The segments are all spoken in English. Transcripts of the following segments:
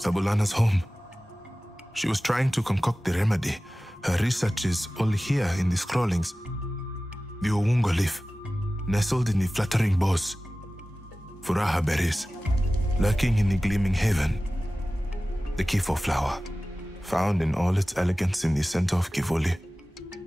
Sabulana's home. She was trying to concoct the remedy. Her research is all here in the scrollings. The Uwongo leaf, nestled in the fluttering boughs. Furaha berries, lurking in the gleaming haven. The Kifo flower, found in all its elegance in the center of Kivuli.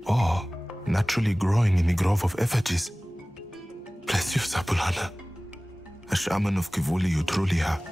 Or naturally growing in the grove of effigies. Bless you, Sabulana. A shaman of Kivuli you truly are.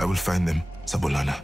I will find them, Sabulana.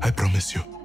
I promise you.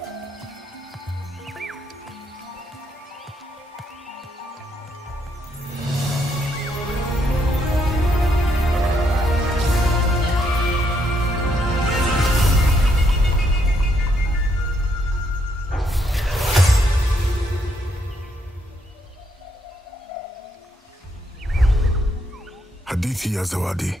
Ya Zawadi.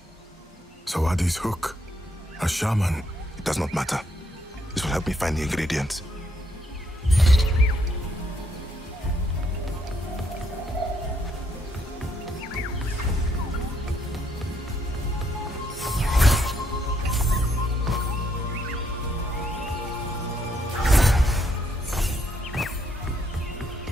Zawadi's hook. A shaman. It does not matter. This will help me find the ingredients.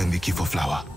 Find the Kifo flower.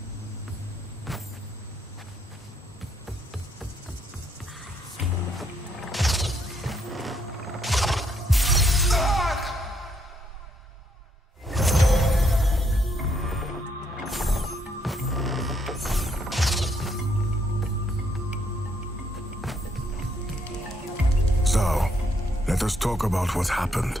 Talk about what happened.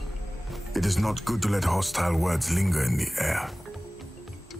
It is not good to let hostile words linger in the air.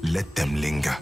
Let them linger.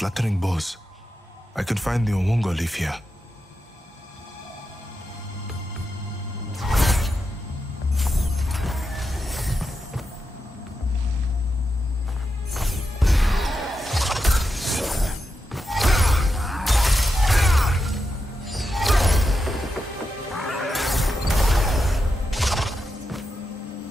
Fluttering boughs. I could find the Omungo leaf here.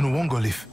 An Uwongo leaf.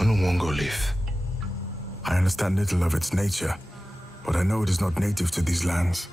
An Uwongo leaf. I understand little of its nature, but I know it is not native to these lands.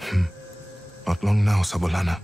Hmm. Not long now, Sabulana.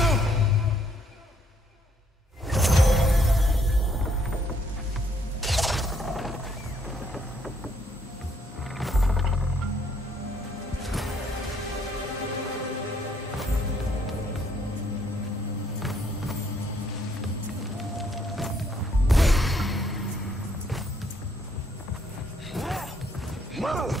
The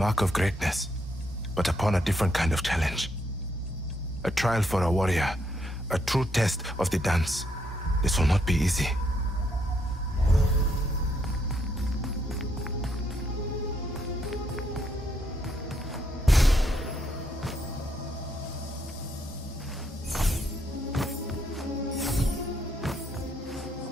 mark of greatness, but upon a different kind of challenge. A trial for a warrior, a true test of the dance. This will not be easy.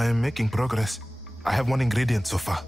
I am making progress. I have one ingredient so far.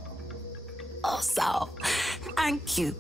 Oh, Sal, thank you.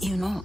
You know,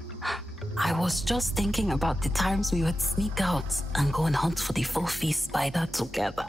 I was just thinking about the times we would sneak out and go and hunt for the Fofi spider together.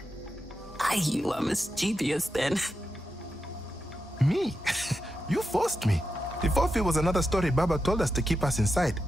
I, you were mischievous then. Me? you forced me. The Fofi was another story Baba told us to keep us inside.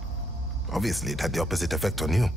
Obviously, it had the opposite effect on you.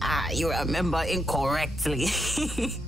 Ah, you remember incorrectly.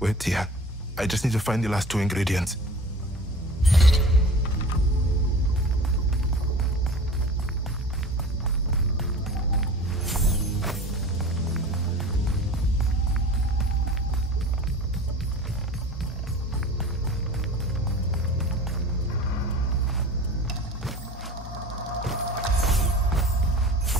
Wait here. I just need to find the last two ingredients.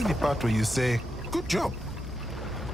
Is the part where you say, Good job.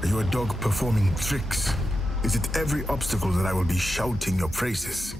Are you a dog performing tricks? Is it every obstacle that I will be shouting your praises?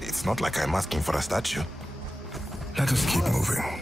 It's not like I'm asking for a statue. Let us keep moving.